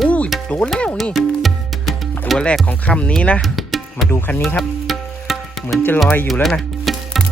อุ้ยโดนแล้วนี่ ตัวแรกของค่ำนี้นะ มาดูคันนี้ครับ เหมือนจะลอยอยู่แล้วนะอ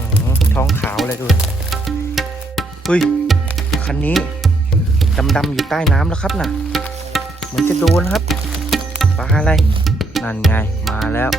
ท้องขาวเลยดูเฮ้ยคันนี้ดำๆอยู่ใต้น้ำแล้วครับนะเหมือนจะโดนครับปลาอะไร นั่นไงมาแล้ว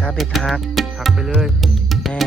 กาเบ็ดหักหักไปเลยแน่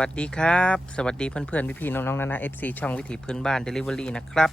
วัสดีครับ สวัสดีเพื่อนๆพี่ๆน้องๆนานา FC ช่องวิถีพื้นบ้าน Delivery นะครับ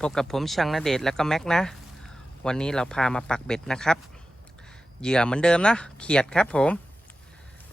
พบกับผมช่างนาเดชและก็แม็กนะ วันนี้เราพามาปักเบ็ดนะครับ เหยื่อเหมือนเดิมนะเขียดครับผม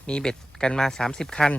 มีเบ็ดกันมา 30 คัน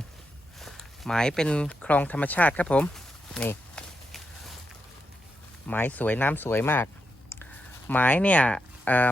หมายเป็นคลองธรรมชาติครับผม นี่ หมายสวยน้ำสวยมาก หมายเนี่ย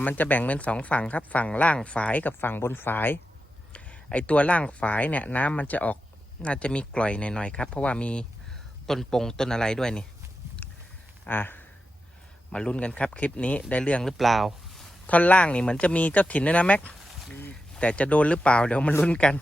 มันจะแบ่งเป็นสองฝั่งครับฝั่งล่างฝายกับฝั่งบนฝายไอตัวล่างฝายเนี่ยน้ำมันจะออก น่าจะมีกล่อยหน่อยๆครับ เพราะว่ามีต้นปงต้นอะไรด้วยนี่ อะ มาลุ้นกันครับคลิปนี้ได้เรื่องหรือเปล่า ท่อนล่างนี่เหมือนจะมีเจ้าถิ่นด้วยนะแม็ก แต่จะโดนหรือเปล่าเดี๋ยวมาลุ้นกัน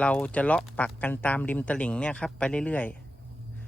เราจะเลาะปักกันตามริมตลิ่งเนี่ยครับ ไปเรื่อย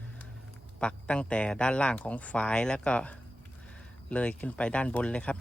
ๆ ปักตั้งแต่ด้านล่างของฝายแล้วก็เลยขึ้นไปด้านบนเลยครับ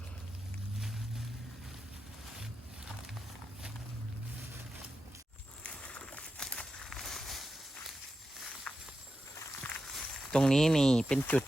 ตรงนี้นี่เป็นจุด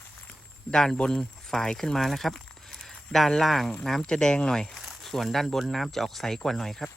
ด้านบนฝายขึ้นมานะครับ ด้านล่างน้ำจะแดงหน่อย ส่วนด้านบนน้ำจะออกใสกว่าหน่อยครับ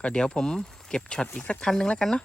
ก็เดี๋ยวผมเก็บช็อตอีกสักคันหนึ่งแล้วกันเนาะ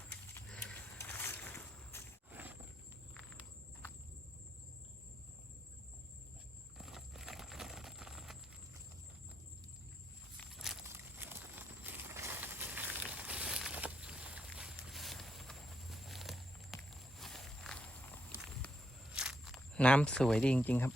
น้ำสวยดีจริง ๆ ครับ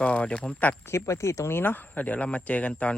ก็เดี๋ยวผมตัดคลิปไว้ที่ตรงนี้เนาะแล้วเดี๋ยวเรามาเจอกันตอน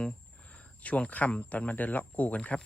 ช่วงค่ำตอนมาเดินเลาะกูกันครับ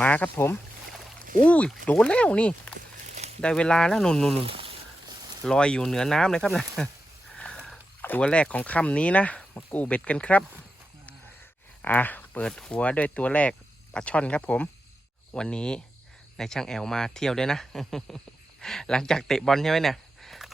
มาครับผม อุ้ยโดนแล้วนี่ ได้เวลาแล้วนุ่นนุ่นนุ่นลอยอยู่เหนือน้ำเลยครับนะตัวแรกของค่ำนี้นะ มากู้เบ็ดกันครับ อะ เปิดหัวด้วยตัวแรกปลาช่อนครับผม วันนี้ ในายช่างแอลมาเที่ยวด้วยนะ หลังจากเตะบอลใช่ไหมเนี่ย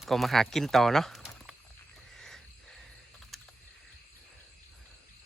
ก็มาหากินต่อเนาะ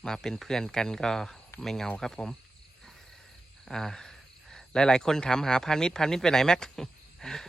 มาเป็นเพื่อนกันก็ไม่เหงาครับผม อ่า หลาย ๆ คนถามหาพันมิตรพันมิตรไปไหนแม็ก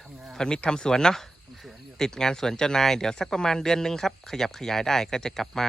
ทำงานพันมิตรทำสวนเนาะทำสวนอยู่ติดงานสวนเจ้านาย เดี๋ยวสักประมาณเดือนหนึ่งครับ ขยับขยายได้ก็จะกลับมา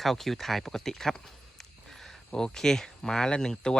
เข้าคิวถ่ายปกติครับ โอเค มาแล้วหนึ่งตัว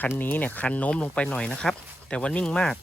คันนี้เนี่ย คันโน้มลงไปหน่อยนะครับ แต่ว่านิ่งมาก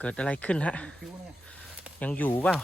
เกิดอะไรขึ้นฮะคิ้วเนี่ยยังอยู่เปล่า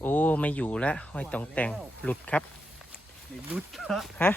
โอ้ ไม่อยู่แล้วห้อยตองแต่งหลุดครับไอ้ดุดละฮะ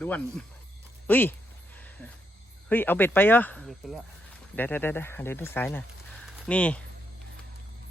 ด้วนเฮ้ย เฮ้ย เอาเบ็ดไปเหรอเด็กไปละเดี๋ยวเดี๋ยวเดี๋ยวเดี๋ยวดูสายหน่อยนี่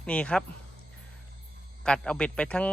นี่ครับ กัดเอาเบ็ดไปทั้ง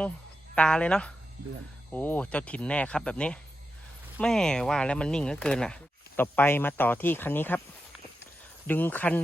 ตาเลยเนาะเดือนโอ้ เจ้าถิ่นแน่ครับแบบนี้ แม่ว่าแล้วมันนิ่งเหลือเกินอะ ต่อไปมาต่อที่คันนี้ครับ ดึงคัน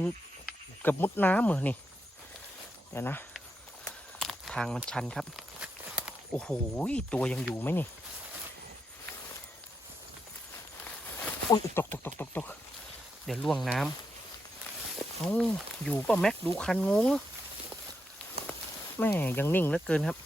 กับมุดน้ำเหรอนนี่ เดี๋ยวนะ ทางมันชันครับ โอ้โห ตัวยังอยู่ไหมนี่ อุ้ยตกตกตกตกตกเดี๋ยวล่วงน้ำเอ้าอยู่ป่ะแม็กดูคันงงแม่ยังนิ่งเหลือเกินครับ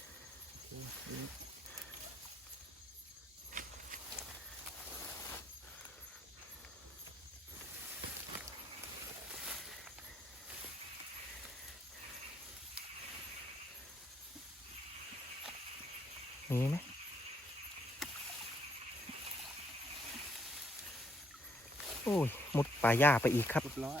มุดป่าหญ้าไปอีกครับเรียบร้อย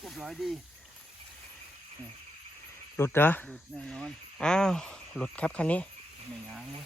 เรียบร้อยดีหลุดเหรอดูดแน่นอนอ้าวหลุดครับคันนี้ไม่ง้างเว้ย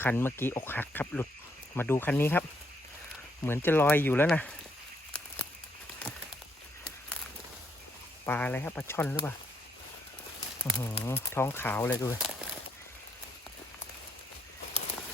คันเมื่อกี้อกหักครับหลุดมาดูคันนี้ครับ เหมือนจะลอยอยู่แล้วนะปลาอะไรครับปลาช่อนหรือเปล่าอื้อหือท้องขาวเลยดูเลย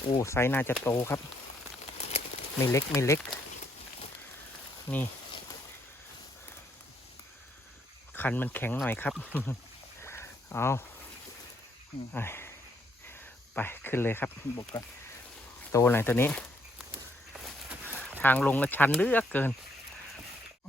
โอ้ไซส์น่าจะโตครับ ไม่เล็กไม่เล็ก นี่ คันมันแข็งหน่อยครับ เอาไปไปขึ้นเลยครับบอกกันโตหน่อยตัวนี้ ทางลงก็ชันเหลือกเกิน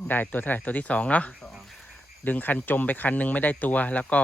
ได้ตัวเท่าไหร่ตัวที่สองเนาะที่สองดึงคันจมไปคันหนึ่งไม่ได้ตัว แล้วก็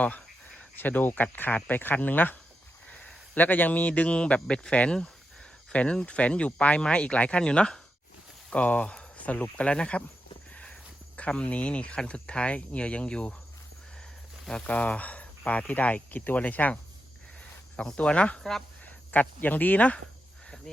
ชะโดกัดขาดไปคันหนึ่งนะแล้วก็ยังมีดึงแบบเบ็ดแฝนแฝนแฝนอยู่ปลายไม้อีกหลายคันอยู่เนาะก็ สรุปกันแล้วนะครับคำนี้นี่คันสุดท้ายเหยื่อยังอยู่ แล้วก็ปลาที่ได้กี่ตัวเลยช่างสองตัวเนาะครับ กัดอย่างดีเนาะ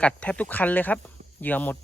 กัดแทบทุกคันเลยครับ เหยื่อหมด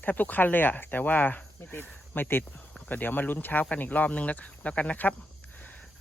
แทบทุกคันเลยอะแต่ว่าไม่ติดไม่ติดก็เดี๋ยวมาลุ้นเช้ากันอีกรอบนึงแล้วแล้วกันนะครับ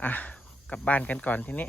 อะกลับบ้านกันก่อนทีนี้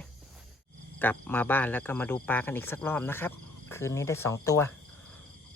กลับมาบ้านแล้วก็มาดูปลากันอีกสักรอบนะครับ คืนนี้ได้สองตัว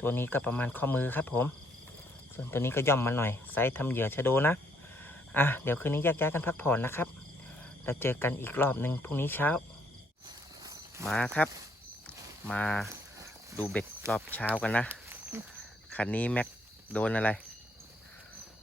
ตัวนี้ก็ประมาณข้อมือครับผม ส่วนตัวนี้ก็ย่อมมาหน่อยไซส์ทำเหยื่อชะโดนะ อะ เดี๋ยวคืนนี้แยกย้ายกันพักผ่อนนะครับ แล้วเจอกันอีกรอบหนึ่งพรุ่งนี้เช้า มาครับ มาดูเบ็ดรอบเช้ากันนะ คันนี้แม็กโดนอะไร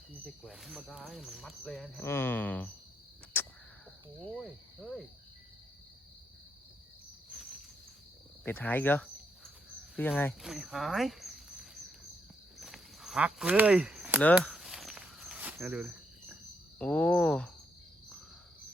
ไม่ใช่แขวนธรรมดาเนี่ยมันมัดเลยนะอืมโอ้ย เฮ้ย เป็ดหายอีกเหรอหรือยังไง ไม่หาย หักเลยเลอนะดูดิโอ้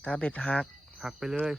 ตาเบ็ดหักหักไปเลย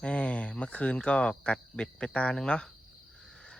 แม่เมื่อคืนก็กัดเบ็ดไปตาหนึ่งเนาะ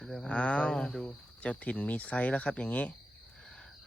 เดี๋ยวอ้าวไซส์นะดูเจ้าถิ่นมีไซส์แล้วครับอย่างนี้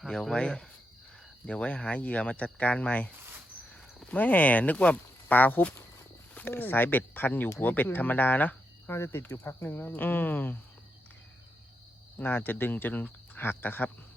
หักเดี๋ยวไว้ลอะเดี๋ยวไว้หาเหยื่อมาจัดการใหม่แม่นึกว่าปลาฮุบเฮ้ยสายเบ็ดพันอยู่หัวเบ็ดธรรมดาเนาะน่าจะติดอยู่พักหนึ่งแล้วลูกอืมน่าจะดึงจนหักอะครับไซส์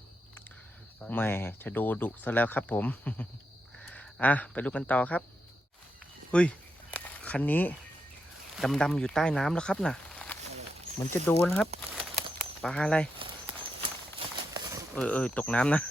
แหม่จะโดดุซะแล้วครับผม อะ ไปดูกันต่อครับเฮ้ยคันนี้ดำๆอยู่ใต้น้ำแล้วครับน่ะเหมือนจะโดนครับปลาอะไร เออเออตกน้ำนะ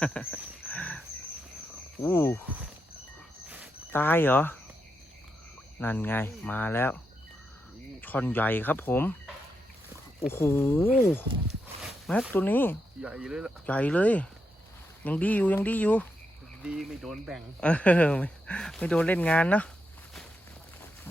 อู้ตายเหรอ นั่นไงมาแล้วช่อนใหญ่ครับผม โอ้โหแม็กตัวนี้ ใหญ่เลยล่ะ ใหญ่เลย ยังดีอยู่ยังดีอยู่ ดีไม่โดนแบ่ง เออไม่ไม่โดนเล่นงานเนอะ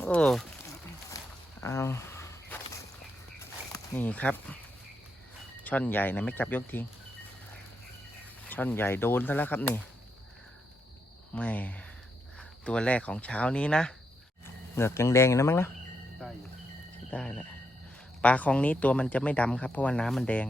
โอ้เอานี่ครับ ช่อนใหญ่นะไม่จับยกทิ้งช่อนใหญ่โดนซะแล้วครับนี่แม่ตัวแรกของเช้านี้นะเหงือกยังแดงอยู่นะมั้งนะได้อยู่ใช้ได้แหละปลาคลองนี้ตัวมันจะไม่ดำครับ เพราะว่าน้ำมันแดง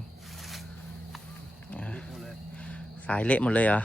สายเละหมดเลยเหรอ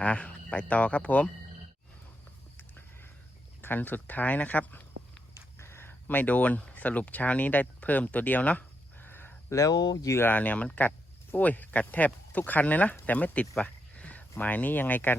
อะ ไปต่อครับผม คันสุดท้ายนะครับ ไม่โดนสรุปเช้านี้ได้เพิ่มตัวเดียวเนาะ แล้วเหยื่อเนี่ยมันกัดโอ้ย กัดแทบทุกคันเลยนะ แต่ไม่ติดว่ะ หมายนี้ยังไงกัน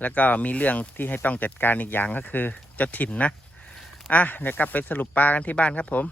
แล้วก็มีเรื่องที่ให้ต้องจัดการอีกอย่างก็คือ เจ้าถิ่นนะ อะ เดี๋ยวกลับไปสรุปปลากันที่บ้านครับผม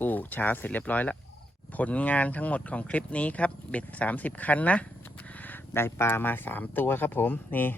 อู้เช้าเสร็จเรียบร้อยแล้ว ผลงานทั้งหมดของคลิปนี้ครับ เบ็ดสามสิบคันนะ ได้ปลามาสามตัวครับผม นี่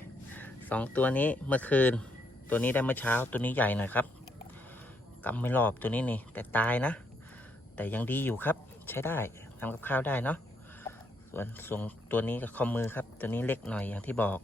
สองตัวนี้เมื่อคืน ตัวนี้ได้เมื่อเช้า ตัวนี้ใหญ่หน่อยครับกำไม่รอบตัวนี้นี่ แต่ตายนะ แต่ยังดีอยู่ครับ ใช้ได้ทำกับข้าวได้เนาะ ส่วนส่วนตัวนี้กับข้อมือครับ ตัวนี้เล็กหน่อยอย่างที่บอก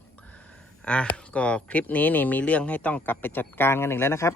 อะ ก็คลิปนี้นี่มีเรื่องให้ต้องกลับไปจัดการกันอีกแล้วนะครับ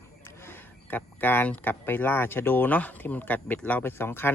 กับการกลับไปล่าชะโดเนาะที่มันกัดเบ็ดเราไปสองคัน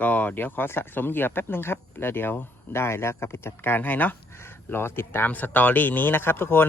ก็เดี๋ยวขอสะสมเหยื่อแป๊บนึงครับ แล้วเดี๋ยวได้แล้วก็ไปจัดการให้เนาะรอติดตามสตอรี่นี้นะครับ ทุกคน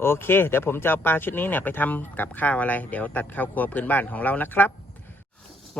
โอเค เดี๋ยวผมจะเอาปลาชุดนี้เนี่ยไปทำกับข้าวอะไร เดี๋ยวตัดข้าวครัวพื้นบ้านของเรานะครับ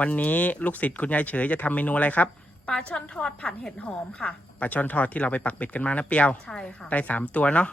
วันนี้ลูกศิษย์คุณยายเฉยจะทำเมนูอะไรครับปลาช่อนทอดผัดเห็ดหอมค่ะปลาช่อนทอดที่เราไปปักเบ็ดกันมานะเปียวใช่ค่ะได้สามตัวเนาะ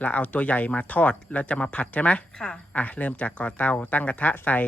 เราเอาตัวใหญ่มาทอดแล้วจะมาผัดใช่ไหมค่ะอะเริ่มจากก่อเตาตั้งกระทะใส่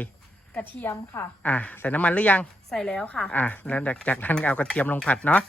กระเทียมค่ะ อะใส่น้ำมันหรือยัง ใส่แล้วค่ะ อะแล้วจากจากนั้นเอากระเทียมลงผัดเนาะ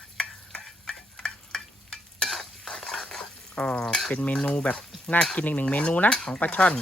ก็เป็นเมนูแบบน่ากินอีกหนึ่งเมนูนะของปลาช่อน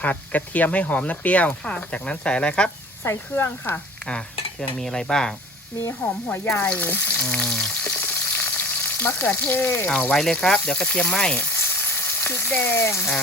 ผัดกระเทียมให้หอมนะเปรี้ยว ค่ะ จากนั้นใส่อะไรครับ ใส่เครื่องค่ะ อะเครื่องมีอะไรบ้าง มีหอมหัวใหญ่อืมมะเขือเทศเอาไว้เลยครับ เดี๋ยวกระเทียมไหมพริกแดง อ่า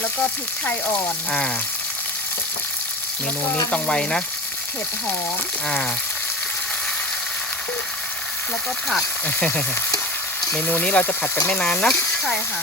แล้วก็พริกไทยอ่อน อ่า เมนูนี้ต้องไวนะ เห็ดหอม อ่า แล้วก็ผัด เมนูนี้เราจะผัดกันไม่นานนะ ใช่ค่ะ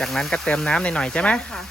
จากนั้นก็เติมน้ำหน่อยๆใช่ไหมค่ะ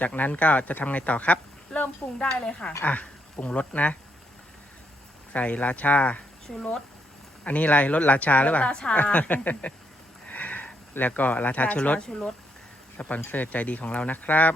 จากนั้นก็จะทำไงต่อครับ เริ่มปรุงได้เลยค่ะ อะปรุงรสนะ ใส่ราชา ชูรส อันนี้อะไรรสราชาหรือเปล่ารสราชา แล้วก็ราชาชูรสชูรส สปอนเซอร์ใจดีของเรานะครับ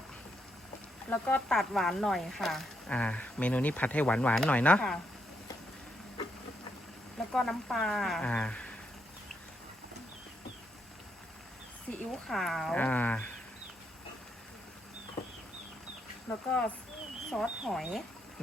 แล้วก็ตัดหวานหน่อยค่ะ อ่า เมนูนี้ผัดให้หวานหวานๆหน่อยเนาะค่ะ แล้วก็น้ำปลา อ่าซีอิ๊วขาว อ่า แล้วก็ซอสหอย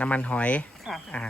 น้ำมันหอย ค่ะ อ่า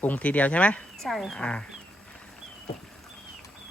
ปรุงทีเดียวใช่ไหมใช่ค่ะ อ่า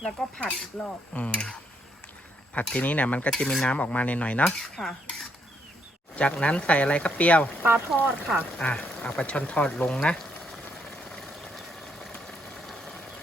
แล้วก็ผัดอีกรอบอืม ผัดทีนี้เนี่ยมันก็จะมีน้ำออกมาหน่อยๆเนาะ ค่ะ จากนั้นใส่อะไรครับเปรี้ยว ปลาทอดค่ะ อะเอาปลาช่อนทอดลงนะ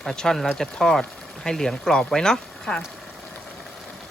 ปลาช่อนเราจะทอดให้เหลืองกรอบไว้เนาะค่ะ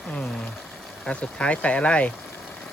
อืมแล้วสุดท้ายใส่อะไร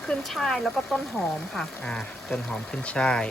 ขึ้นช่ายแล้วก็ต้นหอมค่ะ อ่า ต้นหอมขึ้นช่าย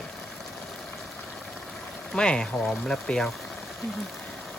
แม่หอมและเปรี้ยว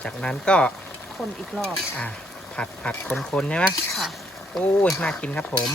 จากนั้นก็คนอีกรอบ อ่า ผัดผัดคนๆใช่ไหมค่ะโอ้ยน่ากินครับผม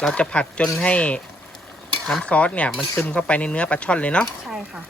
เราจะผัดจนให้น้ำซอสเนี่ย มันซึมเข้าไปในเนื้อปลาช่อนเลยเนาะใช่ค่ะ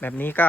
แบบนี้ก็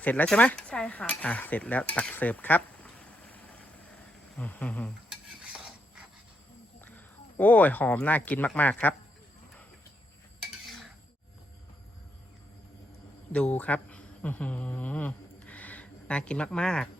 เสร็จแล้วใช่ไหมใช่ค่ะ อะเสร็จแล้วตักเสิร์ฟครับ อื้อหือ โอ้ย หอมน่ากินมาก ๆ ครับ ดูครับอื้อหือน่ากินมาก ๆ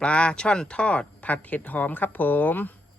ปลาช่อนทอดผัดเห็ดหอมครับผม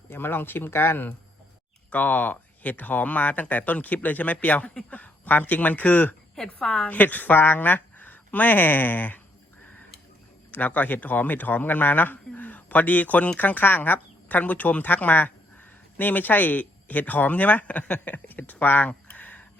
เดี๋ยวมาลองชิมกัน ก็เห็ดหอมมาตั้งแต่ต้นคลิปเลยใช่ไหมเปียว ความจริงมันคือ เห็ดฟาง เห็ดฟางนะแม่แล้วก็เห็ดหอมเห็ดหอมกันมาเนาะพอดีคนข้าง ๆ ครับ ท่านผู้ชมทักมา นี่ไม่ใช่เห็ดหอมใช่ไหมเห็ดฟาง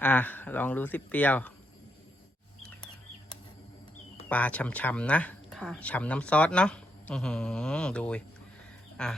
อะ ลองดูสิเปรี้ยว ปลาช่ำๆนะค่ะฉ่ำน้ำซอสเนาะอือหือดูดิอะ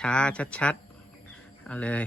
ช้าๆชัดๆเอาเลย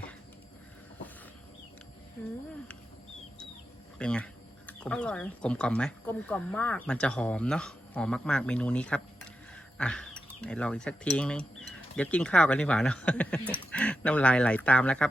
อืมเป็นไงกลมอร่อยกลมกล่อมไหมกลมกล่อมมาก มันจะหอมเนาะหอมมาก ๆ เมนูนี้ครับ อะไหนลองอีกสักทีนึง เดี๋ยวกินข้าวกันดีกว่าเนาะน้ำลายไหลตามแล้วครับ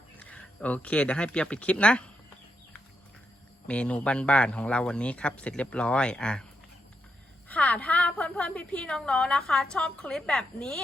โอเค เดี๋ยวให้เปียกปิดคลิปนะ เมนูบ้านๆของเราวันนี้ครับ เสร็จเรียบร้อยอะค่ะถ้าเพื่อนๆพี่ๆน้องๆนะคะ ชอบคลิปแบบนี้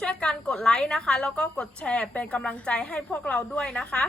ช่วยกันกดไลค์นะคะ แล้วก็กดแชร์เป็นกำลังใจให้พวกเราด้วยนะคะ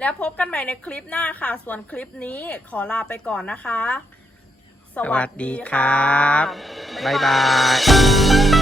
แล้วพบกันใหม่ในคลิปหน้าค่ะ ส่วนคลิปนี้ขอลาไปก่อนนะคะ สวัสดีครับ บ๊ายบ๊ายบาบายย